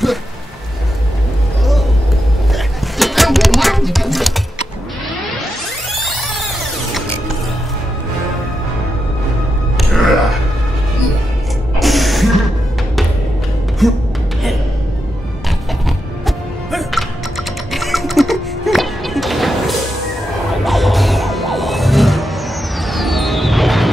Good.